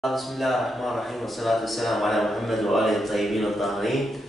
بسم الله الرحمن الرحيم والصلاة والسلام على محمد وآله الطيبين الطاهرين.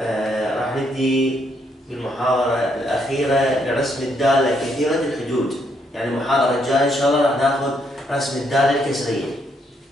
آه راح نبدي بالمحاضرة الأخيرة لرسم الدالة كثيرة الحدود، يعني المحاضرة الجاية إن شاء الله راح ناخذ رسم الدالة الكسرية.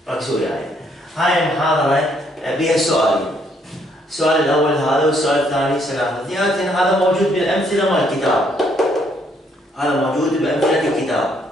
ركزوا وياي. هاي المحاضرة بها سؤالين. السؤال الأول هذا والسؤال الثاني سناخذ اثنيناتهم هذا موجود بالأمثلة مال الكتاب. هذا موجود بأمثلة الكتاب.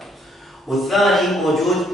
والثاني موجود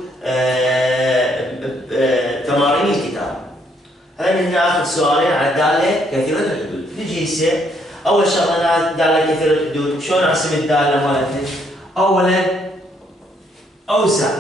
تمارين الكتاب. هل ناخذ سؤالين على داله كثيرة الحدود. نجي هسه. أول شغلة دالة كثيرة الحدود. شلون ارسم الدالة مالتنا اولا أوسع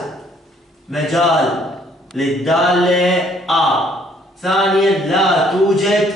مجال للدالة ا ثانيا لا توجد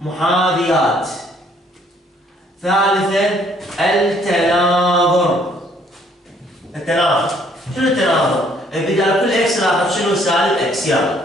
محاذيات. ثالثا التناظر. التناظر. شنو التناظر؟ بدال كل x لاحظ شنو سالب x يلا.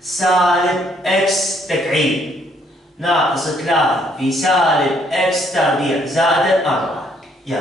سالب x تكعيب ناقص 3 في سالب x تربيع زائد 4 يلا.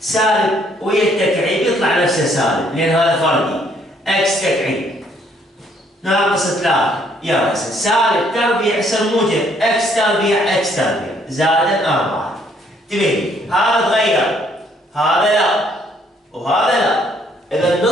سالب ويا التكعيب يطلع نفسه سالب لأن هذا فردي x تكعيب ناقص 3 يلا سالب تربيع موجب X تربيع X تربيع زائد 4 تبي هذا تغير. هذا لا. وهذا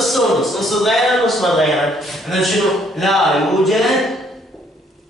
نص ونص نص تغير نص ما تغير اذا شنو لا يوجد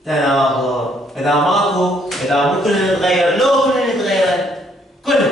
تناظر اذا ماكو اذا مو كلنا نتغير لو كلنا نتغير كلنا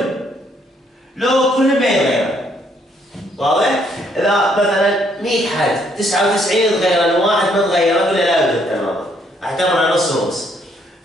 لو كلنا ما يتغير واضح؟ اذا مثلا 100 حد 99 يتغير واحد ما تغير أقول لا يوجد تناظر اعتبره نص ونص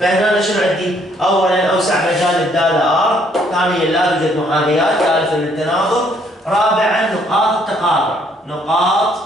فهنا شنو عندي؟ اولا اوسع مجال الداله R، ثانيا لا توجد محاذيات، ثالثا التناظر، رابعا نقاط التقاطع. نقاط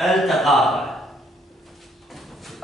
التقاطع.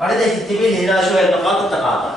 أريد لي هنا شوية نقاط التقاطع.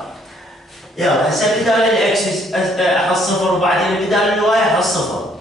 يلا هسه بدال ال X أحط صفر وبعدين بدال ال Y أحط صفر.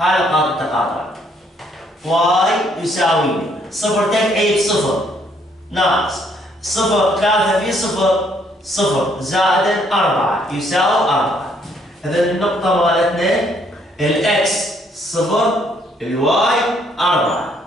هاي نقاط التقاطع. Y يساوي صفر تكعيب صفر. ناقص. صفر ثلاثة في صفر صفر. زائد أربعة يساوي أربعة. إذا النقطة مالتنا ال X. صفر ال Y أربعة.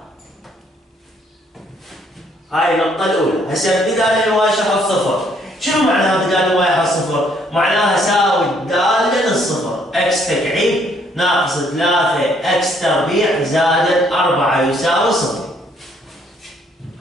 هاي النقطة الأولى. هسه بدال ال Y شحط صفر. شنو معناها بدال ال Y حط صفر؟ معناها ساوي الدالة للصفر. X تكعيب ناقص 3 X تربيع زائد 4 يساوي صفر.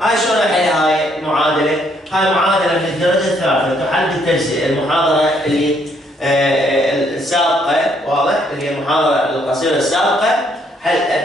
هاي شلون احل هاي المعادلة؟ هاي معادلة من الدرجة الثالثة. تحل بالتجزئة المحاضرة اللي آه اللي هي المحاضرة القصيرة السابقة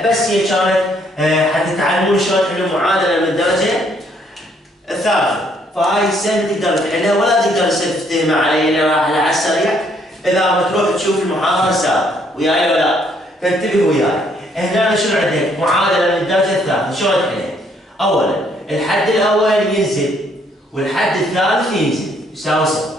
بس هي كانت آه حتى تعلمون شلون تحلوا معادلة من الدرجة الثالثة فهاي السنة تقدر تحلها ولا تقدر تفتهمها علي اللي راح على السريع إذا بتروح تشوف المحاضرة السابقة وياي ولا لا؟ فانتبه وياي هنا شنو عندك؟ معادلة من الدرجة الثالثة شلون تحلها؟ أولا الحد الأول ينزل والحد الثالث ينزل يساوي صفر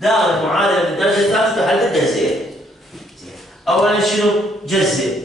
دائما معادلة من الدرجه الثالثه تحل التجزئه اولا شنو؟ جزء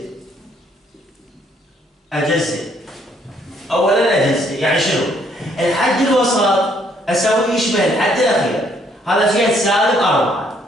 اجزء اولا اجزء يعني شنو؟ الحد الوسط أسوي يشبه الحد الأخير؟ هذا جهه سالب أربعة.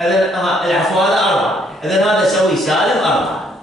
اذا العفو هذا أربعة. اذا هذا أسوي سالب أربعة.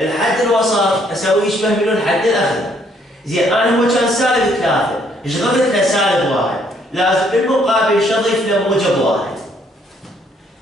الحد الوسط أسوي يشبه منه الحد الأخير. زين أنا هو كان سالب ثلاثة إيش ضفت له؟ سالب واحد. لازم بالمقابل إيش اضيف له موجب واحد.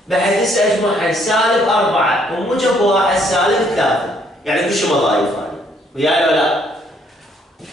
بحيث هسه اجمع سالب أربعة وموجب واحد سالب ثلاثة. يعني كل شيء وظائف هذه وياي ولا لا؟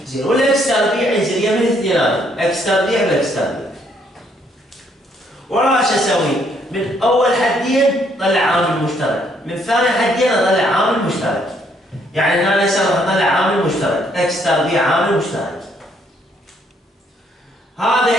زين وال X تربيع ينزل يمين الاثنينات X تربيع ب X تربيع وراح شو أسوي؟ من أول حدين طلع عامل مشترك. من ثاني حدين اطلع عامل مشترك. يعني هنا يصير اطلع عامل مشترك. X تربيع عامل مشترك. هذا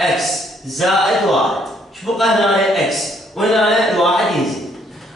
X زائد واحد. شو بقى هنا X وهنا الواحد ينزل.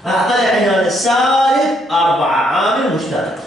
راح اطلع هنا سالب أربعة عامل مشترك.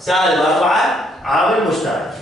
سالب أربعة عامل مشترك.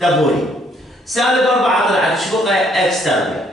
تبهوا لي. سالب أربعة طلعت شو بقى X تربيع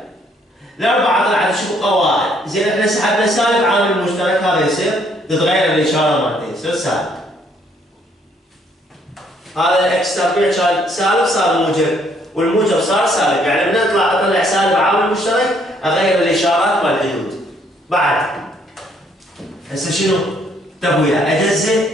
الأربعة طلعت بقى واحد. زين إحنا سحبنا سالب عامل مشترك هذا يصير تتغير الإشارة مالته يصير سالب. هذا ال X تربيع كان سالب صار موجب. والموجب صار سالب يعني من اطلع اطلع سالب عامل مشترك أغير الإشارات مال الحدود بعد. هسه شنو؟ تبويا أجزئ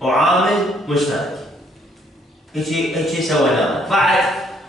وعامل مشترك هيجي هيجي سويناها بعد.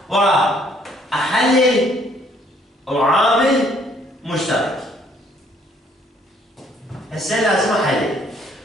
وراه. أحلل وعامل مشترك هسه لازم أحلل.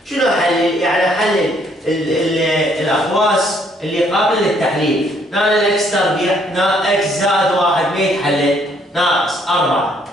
شنو أحلل؟ يعني أحلل ال ال الاقواس اللي قابله للتحليل. هنا ال X تربيع هنا X زائد واحد ما يتحلل. ناقص أربعة.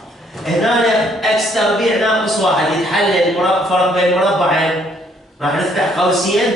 هنا X تربيع ناقص واحد يتحلل. فرق بين مربعين. راح نفتح قوسين.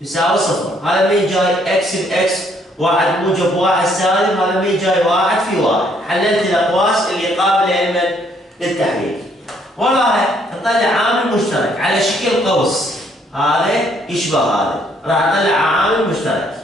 يساوي صفر. هذا مين جاي X ب X واحد موجب واحد سالب هذا مين جاي واحد في واحد. حللت الأقواس اللي قابلة للتحليل. وراها نطلع عامل مشترك على شكل قوس. هذا يشبه هذا راح اطلع عامل مشترك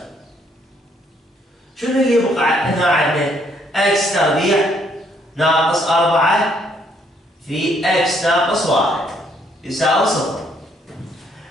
شنو اللي يبقى هنا عندنا X تربيع ناقص أربعة في X ناقص واحد. يساوي صفر.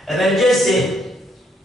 اذا نجزئ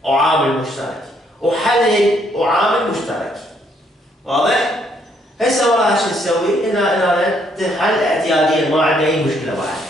وعامل مشترك. وحلل وعامل مشترك. واضح؟ هسه وراها شو نسوي؟ هنا هنا تنحل اعتياديا ما عندنا أي مشكلة بعد.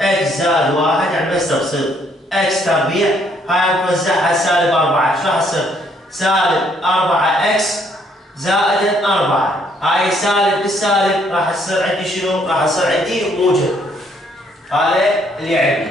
X زائد واحد يعني بس تصير X تربيع هاي نوزعها سالب أربعة، شو راح تصير؟ سالب أربعة X زائد أربعة، هاي سالب بالسالب راح تصير عندي شنو؟ راح يصير عندي موجب. هذا اللي عندي.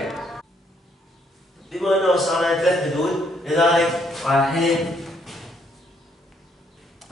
بما إنه وصلنا ثلاث حدود لذلك راح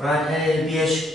نحل بيش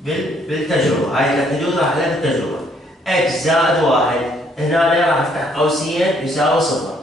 بالتجربة هاي الحدود راح احلها بالتجربة إكس زائد واحد هنا راح أفتح قوسين يساوي صفر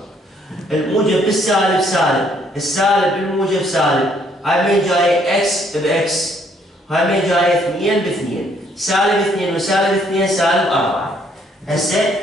الموجب بالسالب سالب. السالب بالموجب سالب. هاي مين جاي؟ X ب X. هاي مين جاي؟ اثنين باثنين. سالب اثنين وسالب اثنين سالب أربعة. هسه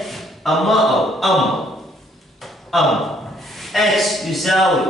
أما أو اما اما X يساوي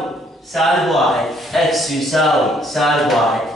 سالب واحد. X يساوي سالب واحد.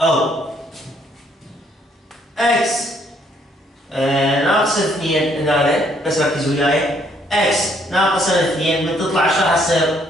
أو. X آه ناقص اثنين هنا بس ركز وياي. X ناقص اثنين من تطلع راح تصير؟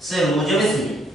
تصير موجب اثنين.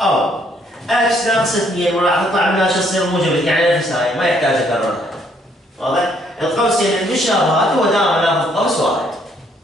أو. X ناقص اثنين؟ وراح تطلع منها شو تصير موجب يعني نفس هاي ما يحتاج أكررها. واضح؟ القوسين المشابهات هو دائما ناخذ قوس واحد.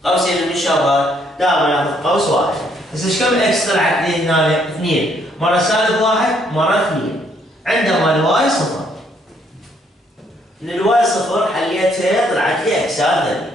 قوسين المشابهات دائما ناخذ قوس واحد. بس إيش كم X طلعت لي هنا؟ اثنين. مرة سالب واحد مرة اثنين. عندما ال Y صفر. من ال Y صفر حليتها طلعت لي اكسات ذنبي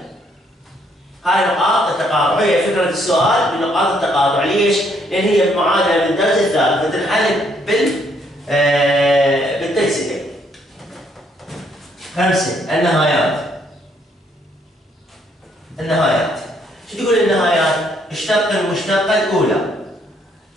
هاي نقاط التقاطع هي فكرة السؤال بنقاط التقاطع. ليش؟ لأن هي المعادله من الدرجه الثالثه تنحل بال آه بالتجزئة. خمسة. النهايات. النهايات. شو تقول النهايات؟ اشتق المشتقة الأولى.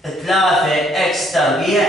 3 X تربيع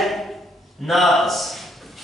ناقص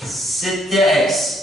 6 X.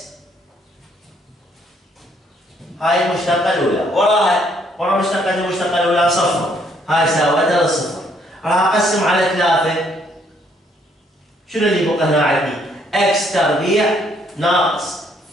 هاي المشتقة الأولى. وراها ورا مشتقة المشتقة الأولى صفر. هاي ساوتها للصفر راح أقسم على ثلاثة. شنو اللي بقى هنا عندي؟ إكس تربيع ناقص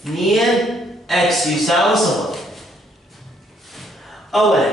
2 إكس يساوي صفر. أولا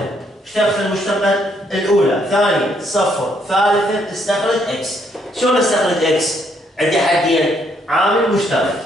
اشتقت المشتقة الأولى. ثانيا صفر. ثالثا استخرج X شلون استخرج X؟ عندي حدين عامل مشترك.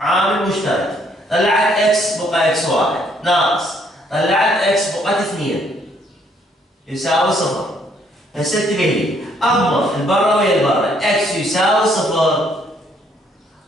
عامل مشترك. طلعت X بقى X واحد. ناقص. طلعت X بقت اثنين. يساوي صفر. هسه انتبه لي اما البرا ويا البرا X يساوي صفر.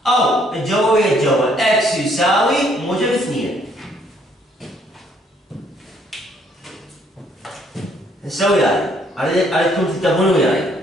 أو الجوا ويا الجوا X يساوي موجب اثنين. نسوي وياي اريدكم تنتبهون وياي.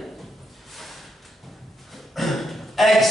إكس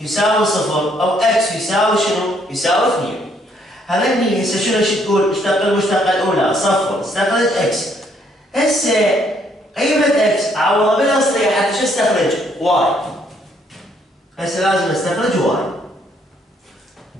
يساوي صفر أو إكس يساوي شنو؟ يساوي اثنين. هذا اللي هسه شنو تقول؟ اشتق المشتقه الأولى صفر. استخرج X هسه قيمة X اعوضها بالاصلية حتى شو استخرج؟ Y هسه لازم استخرج Y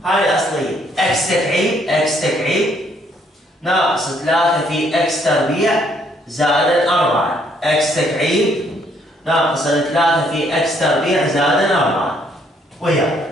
هاي الأصلية. X تكعيب X تكعيب. ناقص 3 في X تربيع زائد 4 X تكعيب. ناقص 3 في إكس تربيع زائد 4 وياه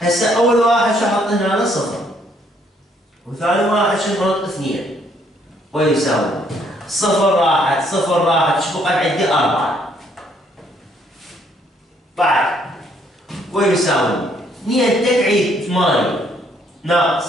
هسه أول واحد شو أحط هنا؟ صفر. وثاني واحد شو نحط اثنين ويساوي صفر راحت صفر راحت شو بقى عندي أربعة. بعد ويساوي اثنين تقعيد ثمانية. ناقص.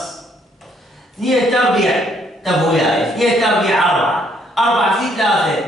اثنين تربيع تبو وياي اثنين تربيع أربعة. 4 في 3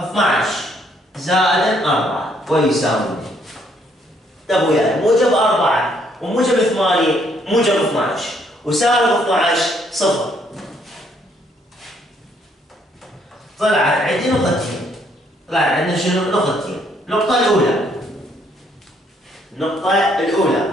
12 زائد 4 ويساوي طيب وياي موجب 4 وموجب 8 موجب 12 وسالب 12 صفر. طلعت عندي نقطتين طلعت عندنا شنو؟ نقطتين النقطة الأولى. النقطة الأولى.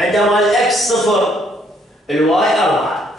عندما ال X صفر ال Y أربعة.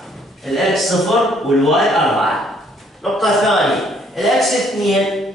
ال X صفر وال Y أربعة. النقطة الثانية ال X اثنين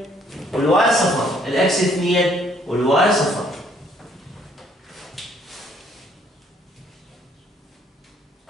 وال Y صفر. ال X اثنين وال Y صفر.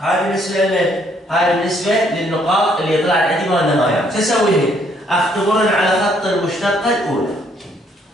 هاي بالنسبة لمن؟ هاي بالنسبة للنقاط اللي طلعت عندي مال النهايات، شو أسوي هنا؟ أختبرهن على خط المشتقة الأولى.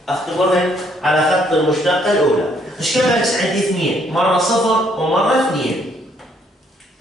أختبرهن على خط المشتقة الأولى. إيش كم إكس عندي اثنين؟ مرة صفر ومرة اثنين.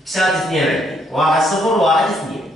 اكسات اثنين عندي، واحد صفر وواحد اثنين.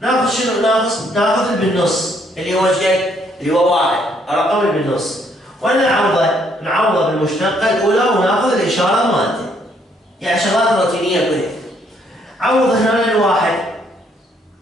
ناخذ شنو؟ ناخذ ناخذ اللي بالنص اللي هو جاي اللي هو واحد، الرقم اللي بالنص. ونعوضه نعوضه بالمشتقة الأولى وناخذ الإشارة مالته. يعني شغلات روتينية كلها عوض هنا الواحد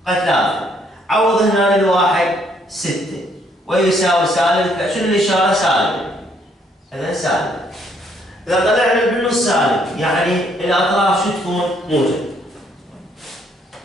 ثلاثة عوض هنا الواحد ستة. ويساوي سالب شنو الإشارة سالب. إذا سالب. إذا طلعنا بالنص سالب يعني الأطراف شو تكون؟ موجب.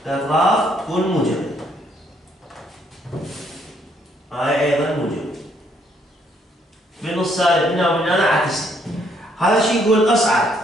الأطراف تكون موجبة. هاي أيضا موجب بالنص سالب هنا ومن هنا عكس هذا شيء يقول؟ أصعد.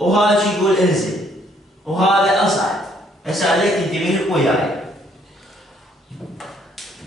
وهذا شو يقول انزل. وهذا اصعد. هسه عليك تنتبه وياي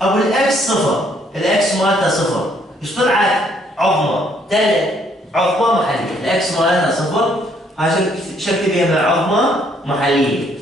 ابو ال X صفر. ال X مالته صفر. إيش طلعت عظمى تل عظمى محلية. ال X مالتها صفر. هاي شكل بها عظمى محلية.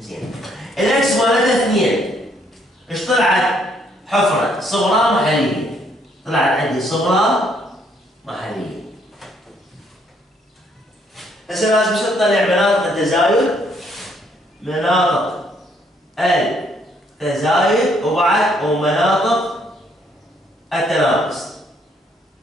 زين. ال X مالتها اثنين. إيش طلعت حفرة. صغرى محلية. طلعت عندي صغرى محلية. هسه لازم شو نطلع مناطق التزايد. مناطق التزايد وبعد ومناطق التناقص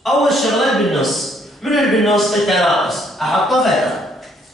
أول شغلة بالنص. من اللي بالنص؟ التناقص أحطه فترة.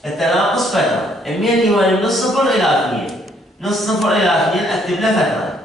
التناقص فترة. منين اللي هو من صفر إلى اثنين. نص صفر إلى اثنين أكتب له فترة.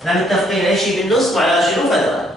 إحنا متفقين أي شيء بالنص معناه شنو؟ فترة.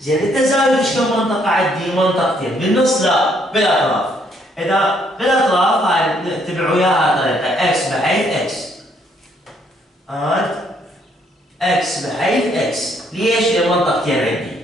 زين التزايد كم منطقة عندي؟ منطقتين، بالنص لا، بالاطراف. إذا بالاطراف هاي نتبع وياها طريقة X بحيث X. X بحيث X، ليش؟ لأن منطقتين عندي.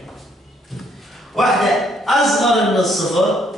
واحدة أصغر من الصفر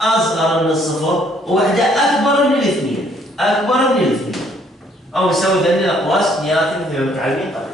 أصغر من الصفر وواحدة أكبر من الاثنين، أكبر من الاثنين. أو نسوي ذني الأقواس نياتي مثل ما متعلمين قبل.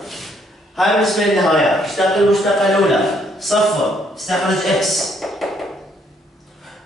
هاي بالنسبة للنهايات، اشتق المشتقة الأولى صفر. استخرج X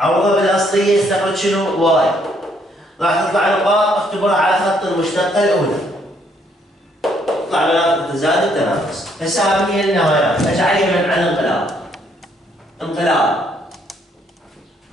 عوضه بالاصليه استخرج شنو؟ Y. راح تطلع نقاط اختبرها على خط المشتقة الأولى. تطلع مناطق التزايد والتناقص. هسه هي النهايات أجي على من عن الانقلاب. انقلاب.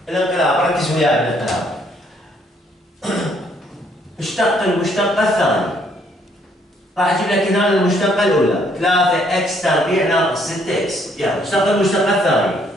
الانقلاب ركز وياي بالانقلاب اشتق المشتقة الثانية. راح أجيب لك هنا المشتقه الاولى 3 إكس تربيع ناقص 6 إكس. يلا اشتق المشتقه الثانية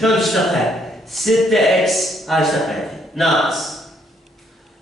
شلون تشتقها؟ 6 X هاي اشتقيتها. ناقص.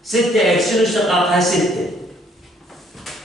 6 X شنو اشتقاقها 6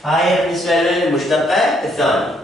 هاي بالنسبة للمشتقه الثانية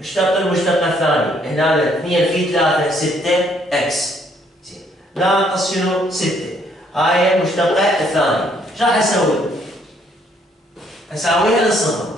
اشتق المشتقه الثانية هنا 2 في 3 6 X. ناقص شنو؟ 6 هاي المشتقة الثانية إيش راح أسوي؟ اساويها للصفر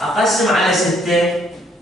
اقسم على ستة.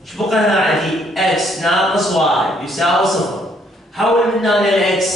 إيش بقى هنا عندي؟ X ناقص واحد يساوي صفر حول من هنا ل X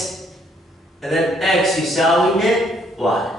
اذا X يساوي من واحد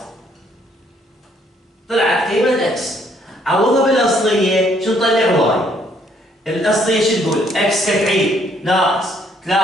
طلعت قيمة X عوضها بالاصلية شو نطلع Y الاصلية شو تقول؟ X تكعيب ناقص. 3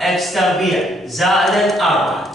X تربيع زائد 4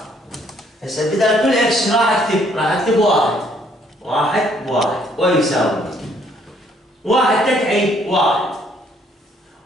هسه بدل كل X راح أكتب راح أكتب واحد. واحد بواحد ويساوي. واحد تكعيب واحد.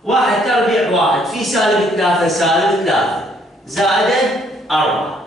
واحد تربيع واحد. في سالب ثلاثة سالب ثلاثة. زائد أربعة.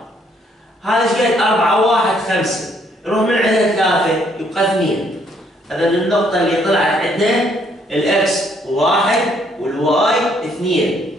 هذا إيش قد أربعة واحد خمسة. يروح من عندها ثلاثة يبقى اثنين. إذا النقطة اللي طلعت عندنا. ال X واحد وال Y اثنين.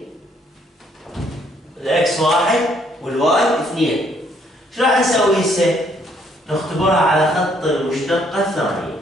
ال X واحد وال Y اثنين. إيش راح نسوي هسه؟ نختبرها على خط المشتقة الثانية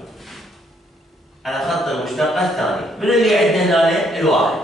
على خط المشتقة الثانية من اللي عندنا هنا؟ الواحد.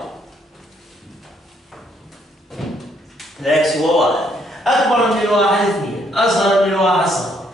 الإكس هو واحد. أكبر من الواحد اثنين. أصغر من الواحد صفر.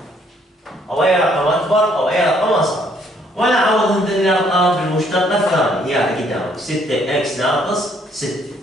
أو أي رقم أكبر أو أي رقم أصغر. وأنا أعوض هذه الأرقام بالمشتقة الثانية هي قدامك. 6 إكس ناقص 6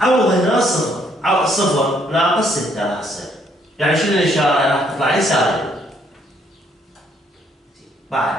عوض هنا صفر. صفر ناقص 6 راح تصير يعني شنو الاشاره راح تطلع؟ لي سالب بعد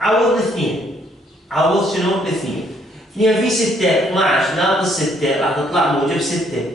عوض اثنين. عوض شنو؟ اثنين. اثنين في ستة 12 ناقص ستة راح تطلع موجب ستة.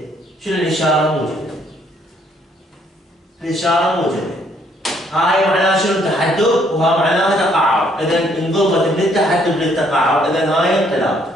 شنو الإشارة موجبة؟ الإشارة موجبة هاي معناها شنو؟ تحدب وها معناها تقاعد. إذا انضبط من التحدب للتقاعد إذا هاي انقلاب.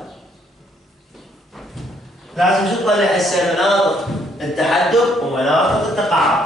لازم شو تطلع هسه؟ مناطق. التحدب ومناطق التقاعد.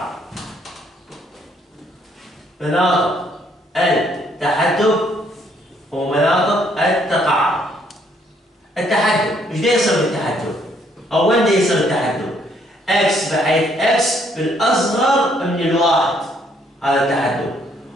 مناطق التحدب ومناطق التقعر. التحدب إيش يصير بالتحدب؟ أو وين يصير التحدب؟ X بحيث X بالأصغر من الواحد. هذا التحدب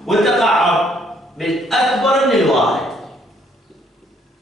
والتقعر بالأكبر من الواحد.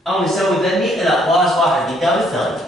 أو نسوي ذني الاقواس واحد قدام الثاني.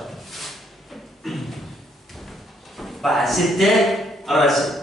بعد ستة الرسم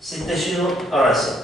ستة شنو؟ الرسم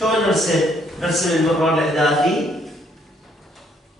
شلون نرسم؟ نرسم المحور الإحداثي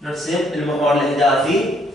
نرسم المحور الإحداثي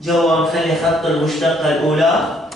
جوا نخلي خط المشتقة الأولى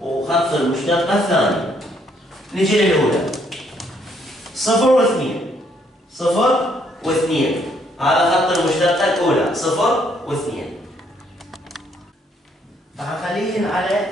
وخط المشتقة الثانية. نجي للأولى. صفر واثنين. صفر واثنين. هذا خط المشتقة الأولى. صفر واثنين. فحنخليهن على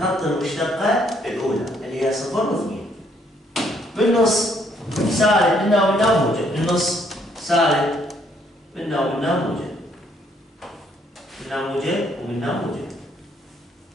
خط المشتقة الأولى اللي هي صفر واثنين بالنص سالب منا ومنا موجب. بالنص سالب منا ومنا موجب. منا موجب ومنا موجب.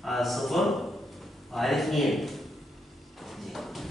هذا صفر وهذا اثنين.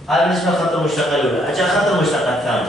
هذا بالنسبة لخط المشتقة الأولى. أجل خط المشتقة الثاني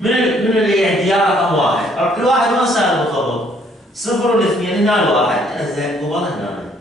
من من اللي عندي يا رقم واحد الواحد ما صار مخبط صفر والاثنين هنا الواحد انزين قبل هنا.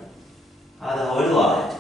هذا هو الواحد.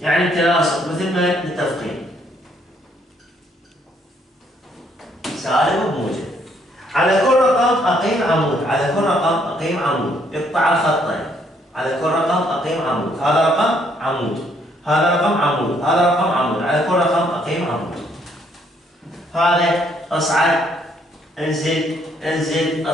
يعني التناسق مثل ما متفقين سالب وموجب. على كل رقم أقيم عمود على كل رقم أقيم عمود. اقطع الخطين. على كل رقم أقيم عمود. هذا رقم عمود. هذا رقم عمود. هذا رقم عمود. على كل رقم أقيم عمود. هذا أصعد انزل انزل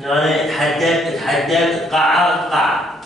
أصعد هنا اتحدد اتحدد اتقعر اتقعر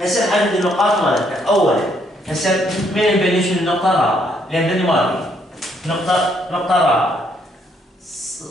هسه نحدد النقاط مالتنا اولا هسه من نبلش النقطة الرابعة؟ لأن بدي ما نقطة نقطة رابعة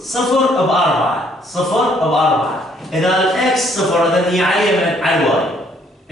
صفر بأربعة. صفر بأربعة. إذا ال x صفر إذا هي على على ال y.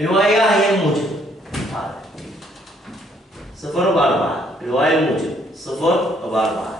ال y هي الموجب. صفر بأربعة. ال y الموجب. صفر بأربعة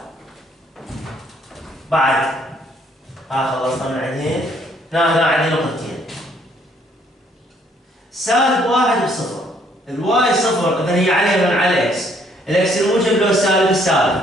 بعد. ها خلصنا من عندهن هنا هنا عندي نقطتين سالب واحد بصفر. ال y صفر اذا هي عليه من على x ال x الموجب لو سالب السالب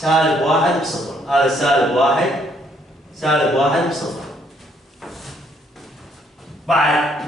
سالب واحد بصفر. هذا سالب واحد. سالب واحد بصفر. بعد.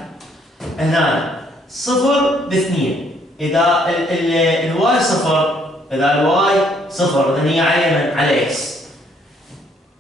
هنا. صفر باثنين. إذا ال ال ال y صفر اذا ال y صفر اذا هي عليه من على x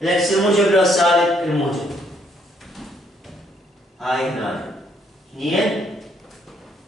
ال x الموجب لو سالب الموجب. هاي هنا. اثنين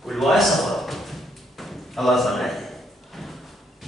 وال y صفر. الله سمعت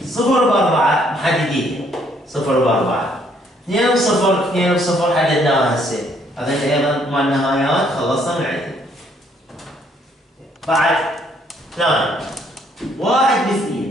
صفر بأربعة محددين. صفر بأربعة. اثنين بصفر اثنين بصفر حددناها هسه. هذا أيضا مع النهايات خلصنا من عندنا بعد ثاني. واحد باثنين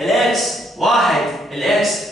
ال x واحد ال x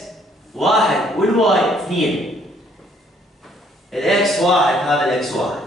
واحد وال y اثنين. ال x واحد هذا ال x واحد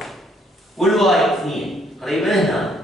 وال y اثنين. قريبا هنا.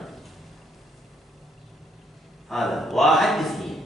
هذا واحد اثنين.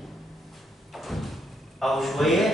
أو شوية.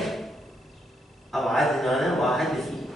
أبعد هنا واحد اثنين.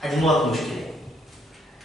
هذه مو مشكلة.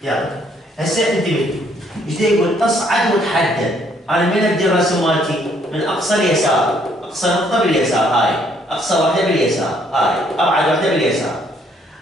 يلا. هسه انتبه إيش يقول تصاعد وتحدب أنا من ابدي الرسم مالتي؟ من أقصى اليسار أقصى نقطة باليسار هاي. أقصى واحدة باليسار هاي. أبعد واحدة باليسار.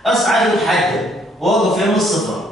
أصعد وتحدب وقف يم الصفر.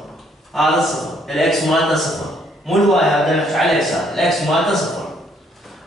هذا الصفر. ال x مالته صفر. مو ال y هذا على ال x ال x مالته صفر.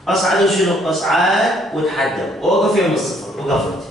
أصعد وشنو؟ أصعد وتحدب وقف يم الصفر. وقفت.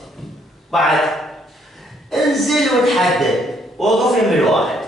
بعد. انزل وتحدب وقف يم الواحد.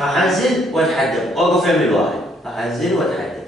راح انزل واتحدب اوقف يم الواحد. راح انزل واتحدب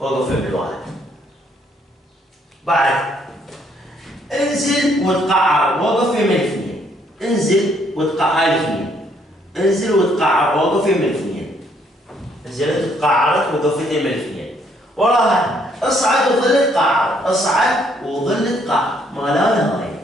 اوقف يم الواحد. بعد انزل وتقعر وقف يم الاثنين انزل وتقعر الاثنين انزل وتقعر وقف يم الاثنين نزلت وتقعرت وقفت يم الاثنين وراها اصعد وظل تقعر اصعد وظل تقعر ما لا نهاية.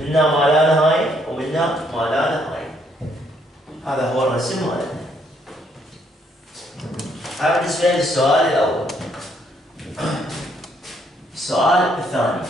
منا ما لا نهاية ومنا ما لا نهاية. هذا هو الرسم مالتنا هذا بالنسبة للسؤال الأول. السؤال الثاني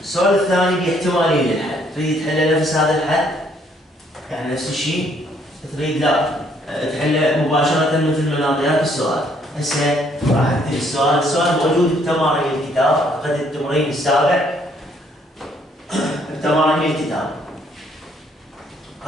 السؤال الثاني باحتمالية للحل تريد تحل نفس هذا الحل يعني نفس الشيء؟ تريد لا. تحل مباشرة مثل ما نعطيك السؤال. هسه راح اكتب السؤال. السؤال موجود بتمارين الكتاب. قد التمرين السابع. بتمارين الكتاب.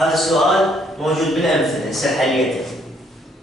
هذا السؤال موجود بالامثله هسه حليته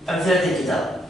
أمثلة الكتاب.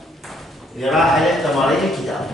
اللي راح عليه تمارين الكتاب.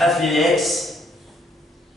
f لل x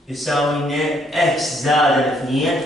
يساوي لنا x زائد اثنين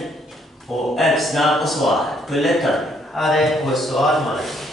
و x ناقص واحد. كله تربيع هذا هو السؤال مالتنا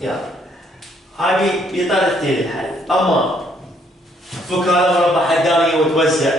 يلا. هاي بطريقتين الحل. أما فك هذا مربع حدانية وتوزع.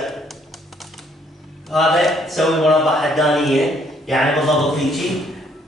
هذا تسوي مربع حدانية يعني بالضبط هيجي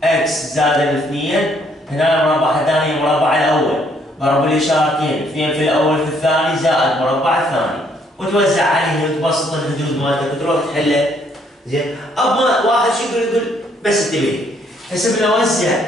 إكس زائد الاثنين هنا مربع حدانية المربع الأول. ضرب الاشارتين اثنين في الأول في الثاني زائد مربع الثاني. وتوزع عليه وتبسط الحدود مالتك وتروح تحله. زين. أما واحد شو يقول؟ يقول بس انتبه هسه بنوزع.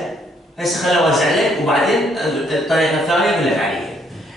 هسه خليني أوزع لك وبعدين الطريقة الثانية أقول لك عليها.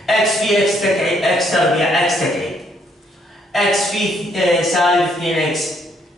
إكس في إكس تكعيب إكس تربيع إكس تكعيب إكس في آه، سالب 2 إكس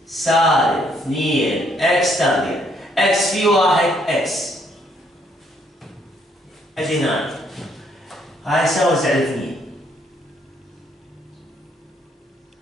سالب 2 إكس تربيع. إكس في واحد إكس أجي هنا هاي هسه اوزع الاثنين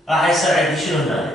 راح يصير عندي شنو هنا؟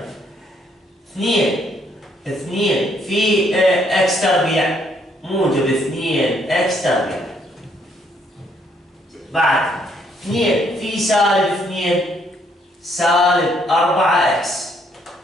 اثنين. اثنين في آه، x تربيع. موجب اثنين x تربيع. بعد. اثنين في سالب اثنين سالب أربعة x.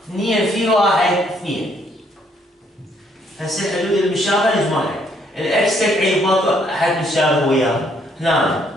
اثنين في واحد اثنين. هسه الحدود المشابهة نجمعها ال x تكعيب ماكو أحد مشابه وياه هنا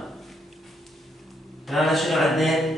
هنا شنو عندنا؟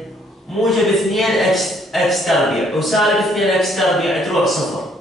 موجب اثنين x x تربيع. وسالب اثنين x تربيع تروح صفر.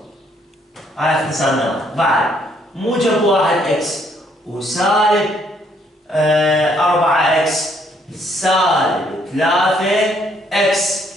هاي اختصرناها بعد موجب واحد x. وسالب آه أربعة إكس. سالب ثلاثة إكس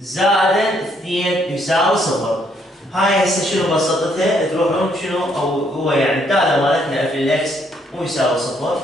زائد اثنين يساوي صفر. هاي هسه شنو بسطتها؟ تروحون شنو؟ أو هو يعني الدالة مالتنا f ال x مو يساوي صفر.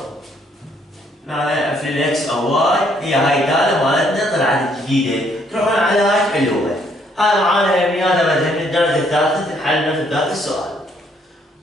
معناها f ال x أو y هي هاي الدالة مالتنا طلعت جديدة. تروحون على هاي تحلوها هاي معانا هذا مثلا من الدرجة الثالثة تنحل مثل ذات السؤال.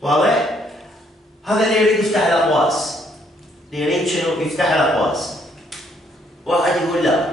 واضح؟ هذا اللي يريد يفتح الأقواس. اللي يريد شنو؟ يفتح الأقواس. واحد يقول لا.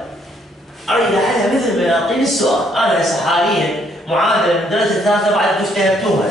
أريد أحلها مثل ما يعطيني السؤال. أنا هسه حاليا معادله من الدرجه الثالثه بعد اجتهدتوها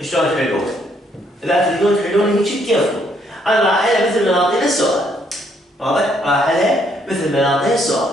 شلون تحلوها؟ إذا تريدون تحلون هيك كيفكم أنا راح أحلها مثل ما يعطيني السؤال. واضح؟ راح أحلها مثل ما يعطيني السؤال.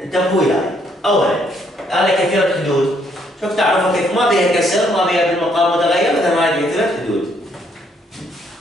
انتبهوا وياي اولا أنا كثير الحدود؟ شوف تعرفوا كيف؟ ما بيها كسر ما بيها بالمقام متغير مثل ما هذه كثير حدود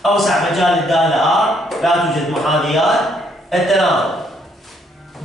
أوسع مجال الداله R لا توجد محاذيات. التناظر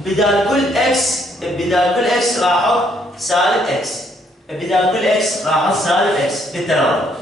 بدال كل x بدال كل x راح أحط سالب x بدال كل x راح أحط سالب x بالتناظر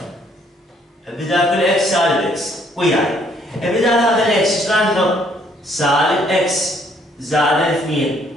بدال كل x سالب x وياي. بدال هذا ال x إيش راح نحط؟ سالب x زائد 2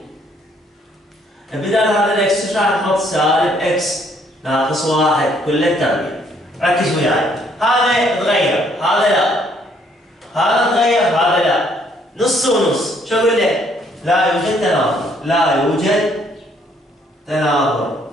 بدال هذا ال x إيش راح نحط؟ سالب x ناقص واحد. كله تربيع ركز وياي. هذا تغير هذا لا. هذا تغير. هذا لا. نص ونص شو أقول لك؟ لا يوجد تناظر. لا يوجد تناظر.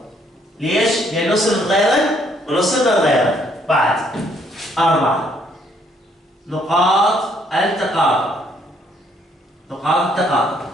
ليش؟ لأن نص متغيرا ونص متغيرا بعد. أربعة. نقاط التقاطع نقاط التقاطع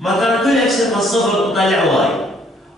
مكان كل x نحط صفر نطلع y.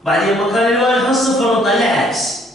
بعدين مكان ال y نحط صفر ونطلع x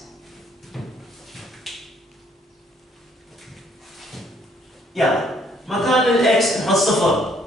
يلا. مكان ال x نحط صفر.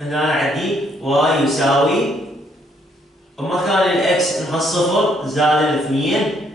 هنا أنا عندي y يساوي ومكان ال x نحط صفر زائد الاثنين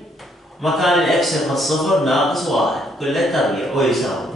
مكان ال x نحط صفر ناقص واحد. كله تربيع ويساوي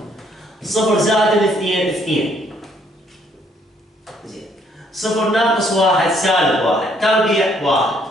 صفر زائد الاثنين اثنين. زين. صفر ناقص واحد سالب واحد. تربيع واحد.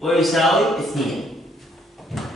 ويساوي اثنين.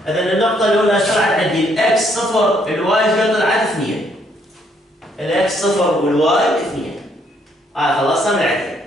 اذا النقطة الأولى طلعت عندي ال x صفر ال y طلعت اثنين. ال x صفر وال y اثنين. هاي آه خلصنا من عندها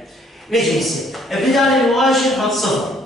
نجي هسه. بدال ال y شو نحط صفر؟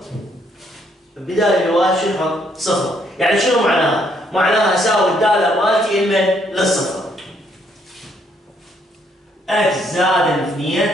بدال ال y شو نحط صفر؟ يعني شنو معناها؟ معناها أساوي الدالة مالتي لمن؟ للصفر. إكس زائد اثنين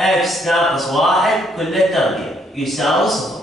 إكس ناقص واحد كله تربيع يساوي صفر.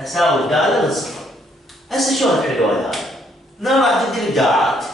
أساوي الدالة للصفر. هسه شلون تحلوا هذا؟ هنا راح تبدي الإبداعات.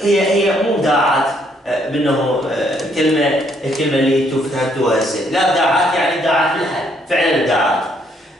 هي هي مو ابداعات بانه الكلمة الكلمة اللي فتحتوها هسه لا ابداعات يعني ابداعات بالحل فعلا ابداعات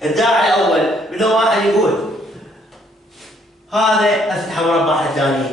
الابداع الأول انه واحد يقول هذا افتح مربع الثاني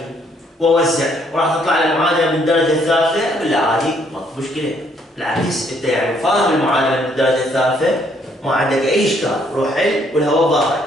وأوزع وراح تطلع لي معادله من الدرجة الثالثة. بالله عادي ما مشكلة. بالعكس أنت يعني فاهم المعادلة من الدرجة الثالثة ما عندك أي إشكال روح حل والهواء ضاحك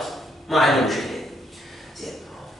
ما عندنا مشكلة.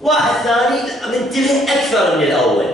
واحد ثاني منتبه أكثر من الأول.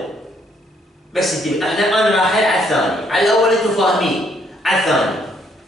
بس انتبه إحنا أنا احل على الثاني. على الأول أنتم فاهمين. على الثاني.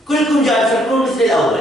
كلكم جاي تفكرون مثل الأول.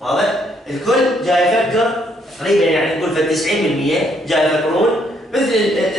واضح؟ الكل جاي يفكر تقريبا يعني نقول في 90% جاي يفكرون مثل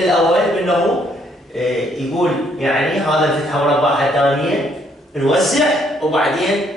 الأول بأنه يقول يعني هذا الفتحة مربعها ثانية نوزع وبعدين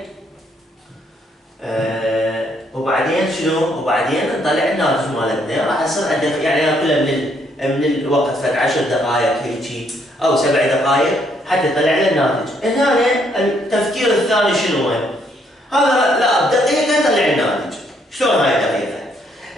آه وبعدين شنو؟ وبعدين نطلع الناتج مالتنا راح يصير عندك يعني كله من من الوقت فات 10 دقائق هيك أو سبع دقائق حتى يطلع لنا الناتج. هنا التفكير الثاني شنو هو؟ هذا لا بدقيقه يطلع الناتج. شلون هاي الدقيقه؟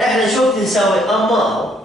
إحنا شوف نسوي اما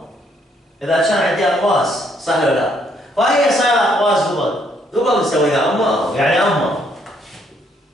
إذا كان عندي أقواس صح ولا لا؟ فهي صار أقواس قبل قبل نسويها اما يعني اما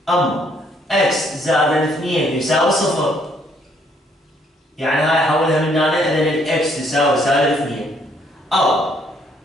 اما x زائد 2 يساوي صفر. يعني هاي احولها من هنا اذا ال x تساوي سالب 2 أو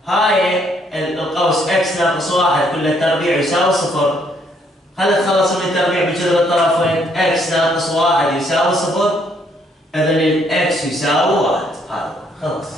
هاي القوس x ناقص 1 كله تربيع يساوي صفر. خلي تخلص من التربيع بجذر الطرفين؟ x ناقص 1 يساوي صفر. اذا ال x يساوي 1 هذا خلص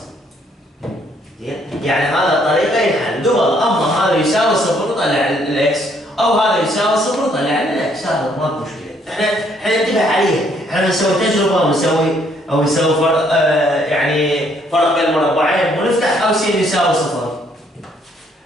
يعني هذا طريقة ينحل قبل أما هذا يساوي صفر طلع ال x أو هذا يساوي صفر طلع ال x هذا ما مشكله إحنا إحنا ننتبه عليه. إحنا نسوي تجربة ونسوي أو نسوي فرق آه يعني فرق بين المربعين ونفتح قوسين يساوي صفر.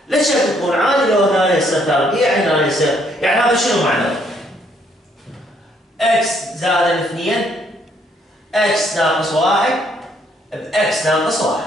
ليش تكون عادي لو هنا يصير تربيع هنا يصير يعني هذا شنو معناه؟ إكس زائد الاثنين إكس ناقص واحد باكس ناقص واحد.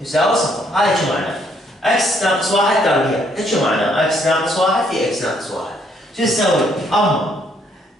يساوي صفر. هاي شو معناه؟ x ناقص واحد تربيع إيش معناه؟ إكس ناقص واحد في إكس ناقص واحد؟ شو نسوي؟ اما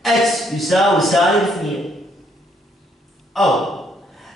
x يساوي سالب اثنين. أو.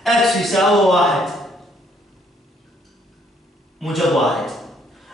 x يساوي واحد. موجب واحد.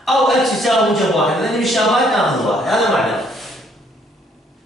أو x يساوي موجب واحد. لأن بالمتشابهات ناخذ واحد هذا معناه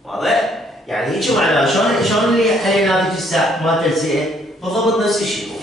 واضح؟ يعني شو معناه؟ شلون شلون اللي حلينا ناتج الساعة؟ مال تجزئه؟ بالضبط نفس الشيء.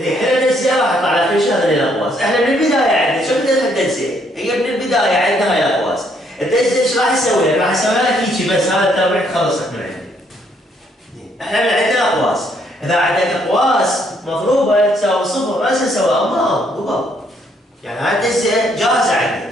التجزئه راح يطلع لك إيش هذا الاقواس؟ إحنا من البداية عندنا شو بدنا التجزئه؟ هي من البداية عندنا هاي الاقواس التجزئه إيش راح يسوي؟ راح يسوي لك هيجي بس. هذا التربيع تخلصك من عنده إحنا من عندنا اقواس إذا عندك اقواس مضروبه تساوي صفر. بس نسوي امام قبل يعني هاي التجزئه جاهزه عندك.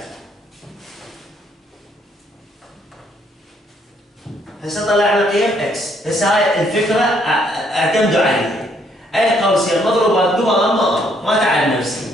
هسه طلعنا قيم x هسه هاي الفكرة أعتمدوا عليها. أي قوسين مضروبات قبل امام ما تعب نفسي.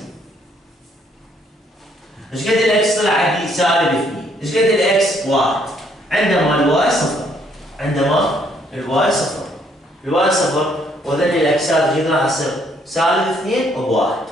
إيش قد ال x طلع عندي سالب 2 إيش قد ال x واحد؟ عندما الواي صفر. عندما الواي صفر. الواي صفر وذل الاكسات إيش راح تصير؟ سالب 2 وبواحد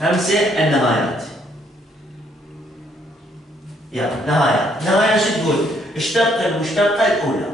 خمسة النهايات. يلا نهاية. نهاية شو تقول؟ اشتق المشتقة الأولى.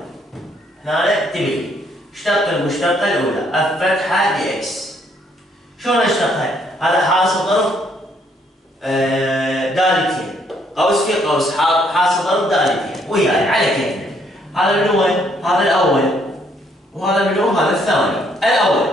هنا انتبه اشتق المشتقة الأولى الفتحة بإكس شلون اشتقها؟ هذا حاصل ضرب آه دالتين قوس في قوس. حاصل ضرب دالتين وياي على كيفنا هذا من هو؟ هذا الأول وهذا من هو؟ هذا الثاني. الأول.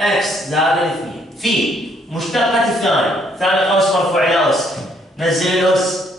إكس زائد الاثنين في مشتقة الثاني ثاني قوس مرفوع إلى أس. نزل الأس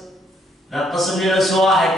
نقص من الأس واحد.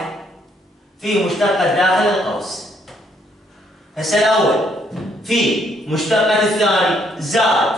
في مشتقة داخل القوس. هسه الأول في مشتقة الثاني زائد.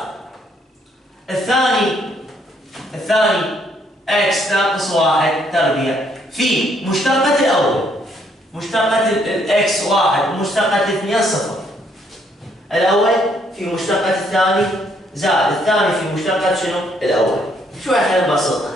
الثاني الثاني x ناقص واحد تربيع. في مشتقة الأول مشتقة ال x واحد مشتقة الاثنين صفر. الأول في مشتقة الثاني زائد. الثاني في مشتقة شنو؟ الأول. شوي خلينا نبسطها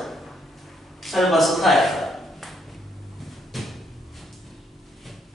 خلينا نبسطها أكثر.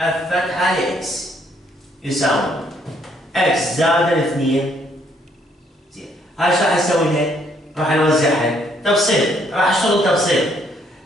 الفتحة لإكس يساوي إكس زائد الاثنين زين. هاي إيش راح نسوي لها؟ راح نوزعها. تفصيل. راح أشتغل تفصيل.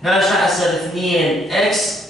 هنا إيش راح يصير؟ 2 x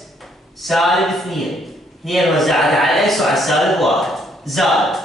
سالب 2 2 وزعتها على x وعلى السالب 1 زائد.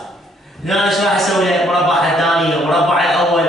هنا إيش راح أسوي لها؟ مربع الثاني المربع الأول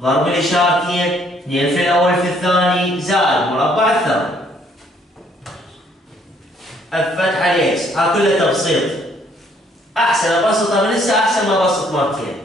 ضرب الإشارتين. 2 في الأول في الثاني. زائد. مربع الثاني. الفتحة ليش؟ ها كله تبسيط أحسن ابسطها من هسه أحسن ما ابسط مرتين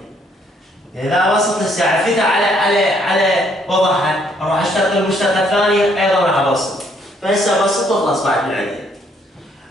إذا بسط هسه عفيتها على على على وضعها. راح اشتغل المشتقه الثانية أيضا راح أبسط. فهسه ابسط واخلص بعد من عندي.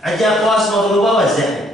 عندي أقواس مضروبة وزعها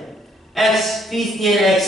إكس في 2 إكس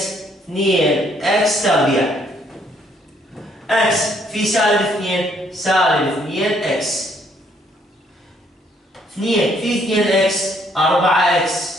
2 إكس تربيع. إكس في سالب 2 سالب 2 إكس 2 في 2 إكس 4 x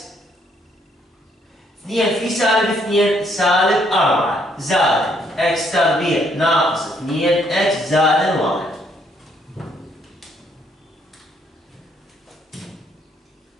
2 في سالب 2 سالب 4 زائد إكس تربيع ناقص 2 إكس زائد 1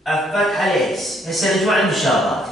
الفتحة لاكس هسه نجمع المشابهات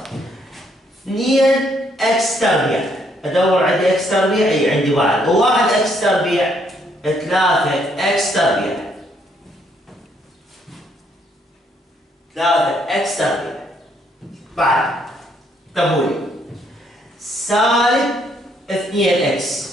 2 x تربيع ادور عندي x تربيع اي عندي واحد وواحد x تربيع 3 إكس تربيع 3 إكس تربيع بعد تبولي سالب 2 إكس.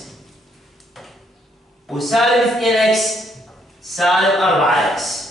وسالب 2 إكس سالب 4 إكس.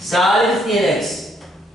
سالب 2 إكس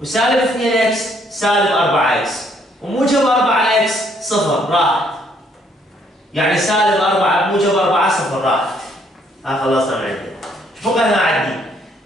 وسالب 2 إكس سالب 4 إكس. وموجب 4 إكس صفر راحت يعني سالب 4 بموجب 4 صفر راحت ها خلصنا من عندنا شو بقى هنا عندي؟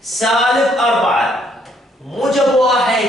سالب 4 موجب 1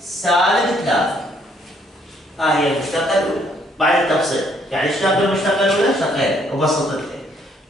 سالب 3 ها هي المشتقة الأولى. بعد التفصيل. يعني اشتق المشتقة الأولى اشتقينا وبسطت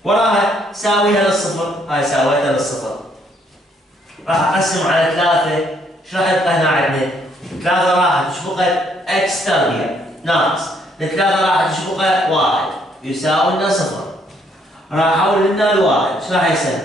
وراها ساويها للصفر. هاي ساويتها للصفر. راح أقسم على ثلاثة. إيش راح يبقى هنا عندنا؟ ثلاثة راحت إيش بقى؟ x تربيع. ناقص. الثلاثة راحت إيش بقى؟ واحد. يساوي لنا صفر. راح احول لنا الواحد. إيش راح يصير؟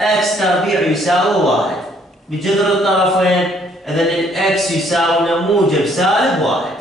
x تربيع يساوي واحد. بجذر الطرفين اذا ال x يساوي لنا موجب سالب واحد.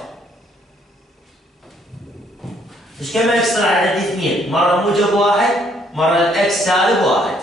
إيش كم x طلع عندي اثنين مرة موجب واحد مرة ال x سالب واحد.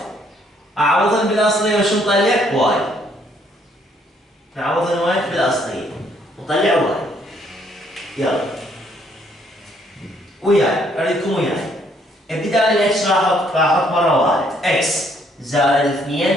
اعوضهم بالأصلية وشو نطلع؟ y. نعوضهم وين؟ بالأصلية. نطلع y. يلا. وياي أريدكم وياي. بدال ال x راح أحط راح أحط مرة واحد. إكس زائد اثنين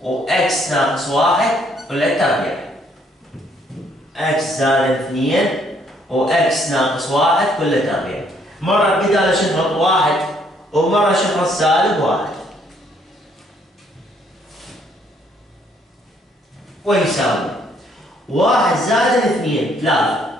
وإكس ناقص واحد ولا تربيع إكس زائد اثنين واكس ناقص واحد كله تربيع مرة بدال شنحط واحد ومرة شنحط سالب واحد. ويساوي واحد زائد اثنين ثلاثة.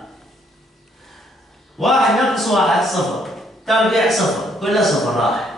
واحد ناقص واحد صفر. تربيع صفر. كله صفر راح.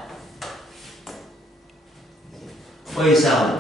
ويساوي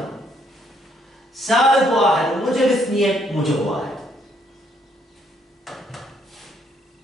سالب واحد وموجب اثنين موجب واحد.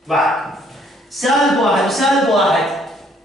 بعد. سالب واحد وسالب واحد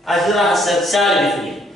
راح تصير سالب اثنين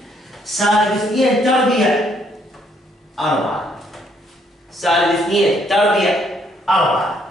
سالب اثنين تربيع أربعة. سالب اثنين تربيع أربعة.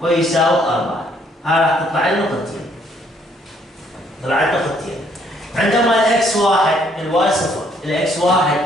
ويساوي أربعة. هاي راح تطلع لنا نقطتين طلعت نقطتين عندما الإكس واحد الواي صفر. الإكس واحد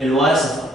الواي صفر.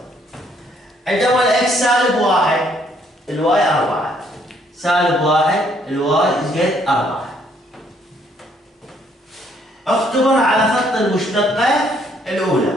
عندما ال x سالب واحد ال y أربعة. سالب واحد ال y زائد أربعة. اختبر على خط المشتقة الأولى.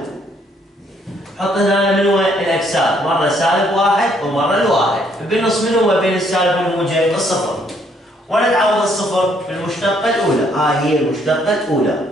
حط هنا من وين الأجساد مرة سالب واحد ومرة الواحد. بالنص من هو بين السالب والموجب الصفر ونتعوض الصفر في المشتقة الأولى. هاي هي المشتقة الأولى.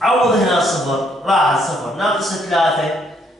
عوض هنا صفر. راح الصفر ناقص ثلاثة.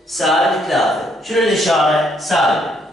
سالب ثلاثة. شنو الإشارة؟ سالب.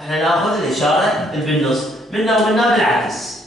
إحنا ناخذ الإشارة اللي بالنص منا ومنا بالعكس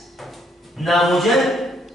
منا موجب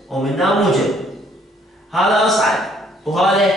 ومنا موجب هذا أصعد وهذا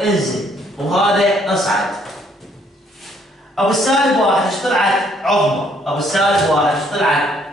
انزل وهذا أصعد أبو السالب واحد إيش طلعت؟ عظمى أبو السالب واحد طلعت؟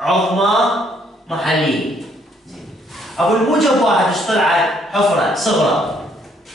عظمى محلية أبو الموجب واحد إيش طلعت؟ حفرة صغرى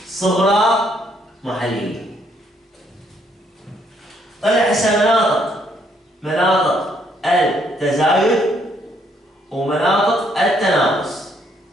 صغرى محلية طلع هسه مناطق مناطق التزايد ومناطق التناقص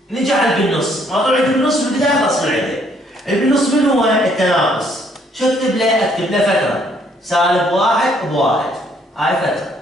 نجعل بالنص ما طلعت بالنص بالبداية خلاص من عنده بالنص من هو؟ التناقص شو اكتب له؟ اكتب له فترة. سالب واحد بواحد. هاي فترة.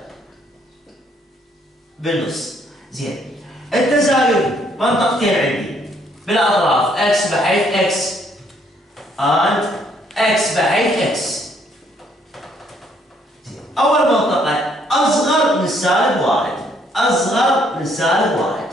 بالنص زين. التزايد. منطقتين عندي. بالأطراف. إكس بحيث إكس and إكس بحيث إكس أول منطقة أصغر من سالب واحد أصغر من سالب واحد.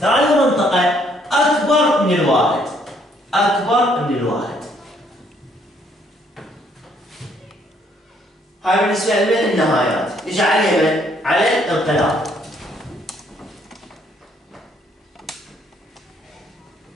ثاني منطقة أكبر من الواحد أكبر من الواحد. هاي بالنسبة للنهايات نجي على على الانقلاب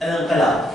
الانقلاب.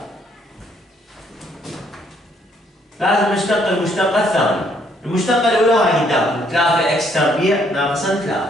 لازم نشتق المشتقة الثانية المشتقة الأولى هاي قدامكم 3 x تربيع ناقصا 3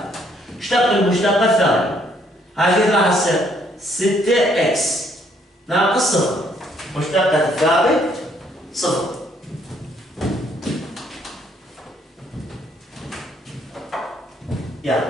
اشتق المشتقة الثانية هاي قد راح تصير؟ 6 x ناقص صفر. مشتقة الثابت صفر. يلا.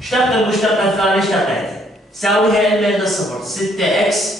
اشتق المشتقة الثانية اشتقيتها ساويها المن الصفر. 6 x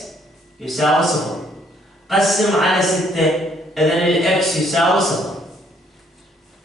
يساوي صفر. قسم على 6 اذا ال x يساوي صفر.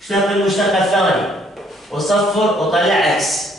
اشتق المشتقة الثانية وصفر وطلع x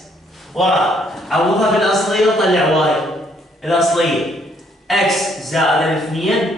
ورا عوضها بالأصلية وطلع y. الأصلية. إكس زائد 2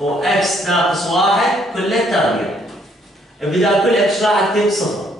واكس ناقص واحد. كله تربيع بدال كل إكس راح اكتب صفر.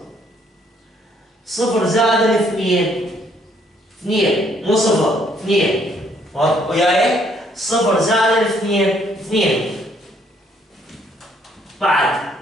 صفر زائد اثنين. اثنين. مو صفر. اثنين. وياي؟ صفر زائد اثنين. اثنين. بعد.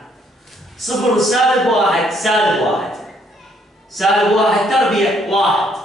صفر سالب واحد سالب واحد. سالب واحد تربيع واحد.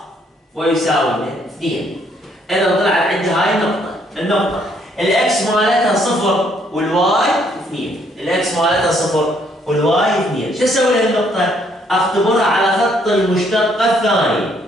ويساوي اثنين. إذا طلعت عندي هاي النقطة النقطة. الإكس مالتها صفر والواي اثنين. الإكس مالتها صفر والواي اثنين. شو أسوي لهالنقطة؟ أختبرها على خط المشتقة الثاني.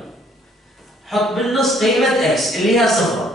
حط بالنص قيمة x اللي هي صفر.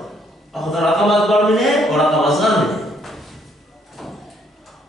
أخذ رقم أكبر منها ورقم أصغر منها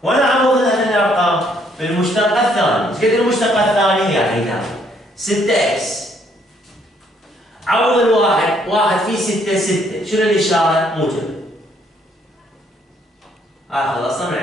وأنا عوض هذه الأرقام؟ بالمشتقة الثانية إيش قد المشتقة الثانية يعني كام 6 x. عوض الواحد واحد في ستة ستة. شنو الإشارة؟ موجب. هاي خلصنا من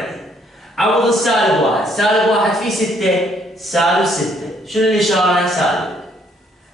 عوض السالب واحد. سالب واحد في ستة سالب ستة. شنو الإشارة؟ سالب.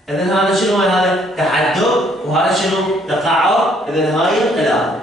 إذا هذا شنو؟ هذا؟ تحدب وهذا شنو؟ تقعر. إذا هاي انقلاب.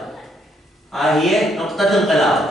هاي هي نقطة انقلاب.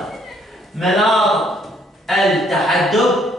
مناطق التحدب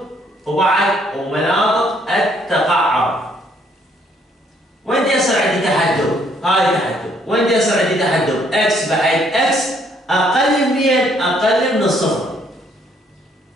وبعد ومناطق التقعر. وين يصير عندي تحدب؟ هاي تحدب. وين يصير عندي تحدب؟ إكس بحيث إكس أقل من أقل من الصفر.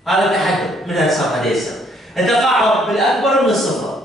هذا تحدب. من هالصفحه يصير التقعر بالأكبر من الصفر.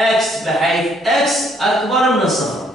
إكس بحيث إكس أكبر من الصفر.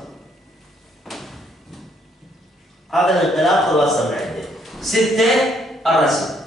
هذا الانقلاب خلصنا من عنده ستة الرسم.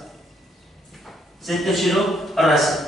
ستة شنو؟ الرسم.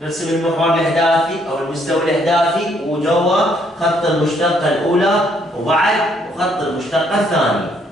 نرسم المحور الإحداثي أو المستوى الإحداثي وجوا خط المشتقة الأولى وبعد وخط المشتقة الثانية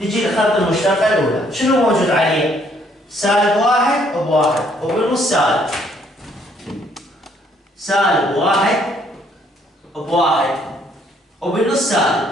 نجي لخط المشتقة الأولى. شنو موجود عليه؟ سالب واحد بواحد وبالنص سالب سالب واحد بواحد وبالنص سالب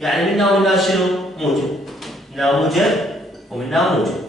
يعني منا ومنا شنو؟ موجب. منا موجب ومنا موجب.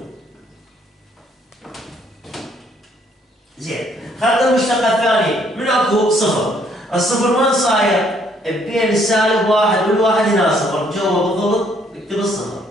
زين. خط المشتقة الثانية من أكو صفر. الصفر وين صاير؟ بين السالب واحد والواحد هنا صفر. جوا بالضبط اكتب الصفر.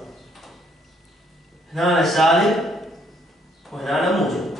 هنا سالب وهنا موجب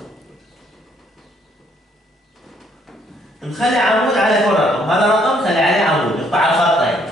نخلي عمود على كل رقم هذا رقم نخلي عليه عمود يقطع الخطين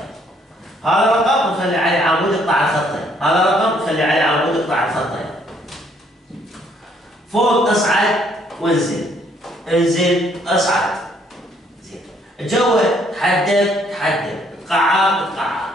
هذا رقم نخلي عليه عمود يقطع الخطين هذا رقم نخلي عليه عمود يقطع الخطين فوق اصعد وانزل. انزل أصعد. زين. جوا تحدد تحدد قعر قعر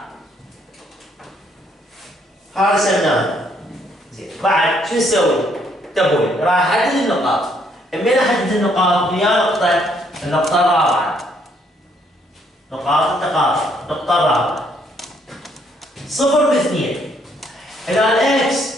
هذا رسمناه زين. بعد شو نسوي؟ انتبهوا راح أحدد النقاط. من أحدد النقاط ويا نقطة. النقطة الرابعة. نقاط التقاطع النقطه الرابعة. صفر باثنين. إلى ال x.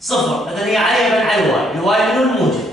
صفر. اذا هي على من على ال y ال y منو الموجب.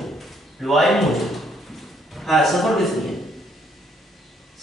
ال y الموجب هاي صفر باثنين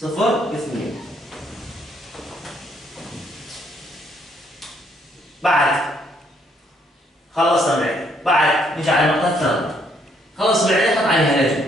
صفر باثنين بعد. خلصنا معي. بعد. نجي على النقطة الثانية خلص معي حط عليها نجم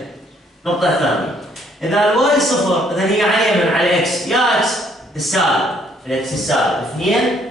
النقطة الثانية إذا ال y صفر إذا هي على من على x. يا x. السالب. ال x السالب. اثنين.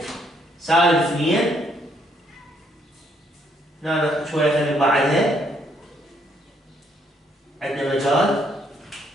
سالب اثنين. هنا شوية خلي بعدها عندنا مجال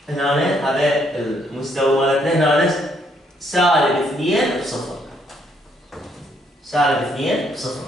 هنا هذا المستوى مالتنا هنا سالب اثنين بصفر سالب اثنين بصفر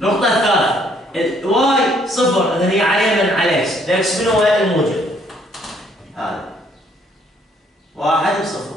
النقطة الثالثة ال y صفر إذا هي على من على إكس، الاكس من هو الموجب؟ هذا واحد بصفر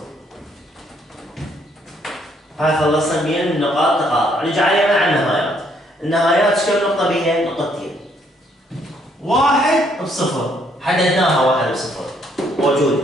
هاي خلصنا من النقاط تقاطع، نجي على على النهايات، النهايات كم نقطة بيها؟ نقطتين واحد بصفر. حددناها واحد بصفر. موجودة.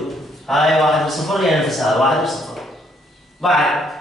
هاي واحد بصفر هي نفسها واحد بصفر. بعد.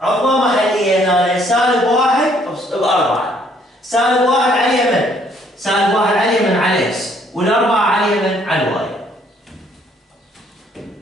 عظمى محلية هنا سالب واحد بأربعة. سالب واحد على اليمن. سالب واحد على اليمن على إكس والأربعة على اليمن على الواي.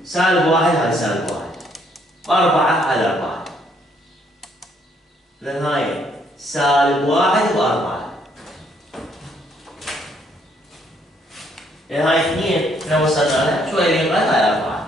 سالب واحد هذا سالب واحد. وأربعة على أربعة. لأن هاي سالب واحد وأربعة. هاي اثنين لو وصلنا لها شوية يبقى هاي أربعة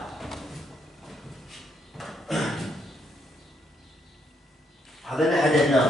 اللي حددناه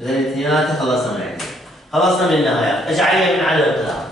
اذا الاثنينات خلصنا من عندنا خلصنا من النهايات اجعل من على الانقلاب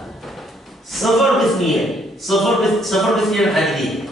صفر باثنين صفر بث... صفر باثنين محددين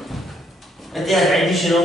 انتهت عندي شنو؟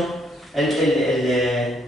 ال ال ال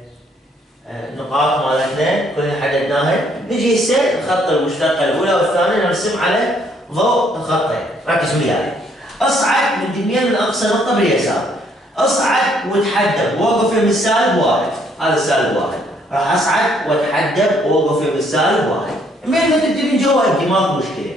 النقاط مالتنا كلها حددناها نجي هسه الخط المشتقه الاولى والثانيه نرسم على ضوء الخطين ركز وياي. اصعد من دمين من اقصى نقطه باليسار اصعد وتحدد وقف من السالب واحد. هذا سالب واحد. راح اصعد واتحدب واوقف بالسالب واحد. من ما تبدي من جوا ابدي ماكو مشكلة.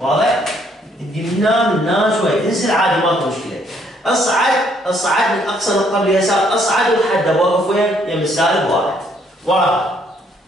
واضح؟ تبدي من هنا شوي. تنزل عادي ماكو مشكلة. اصعد اصعد من أقصى نقطه باليسار اصعد واتحدب واوقف وين؟ يم السالب واحد؟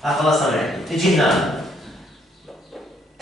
ها خلصنا من عندي تجي هنا.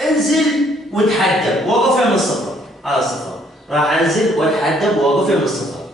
انزل وتحدب وقف يم الصفر. هذا الصفر راح أنزل واتحدب واوقف يم الصفر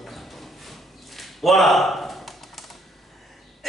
ورا.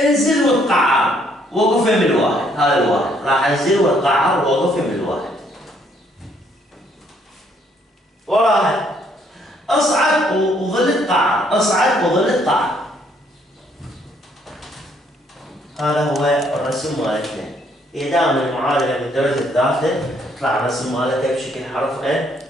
انزل وتقعر وقف من الواحد. هذا الواحد. راح أنزل وتقعر وقف من الواحد. وراها أصعد وظل القعر. أصعد وظل القعر. هذا هو الرسم مالتنا. إذا دام المعادلة من الدرجه الثالثة تطلع الرسم مالتها بشكل حرف ان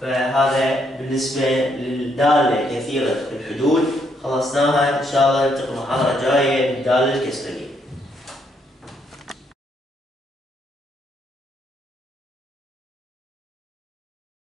فهذا بالنسبة للداله كثيره الحدود. خلصناها. إن شاء الله ننتقل محاضره جاية للداله الكسريه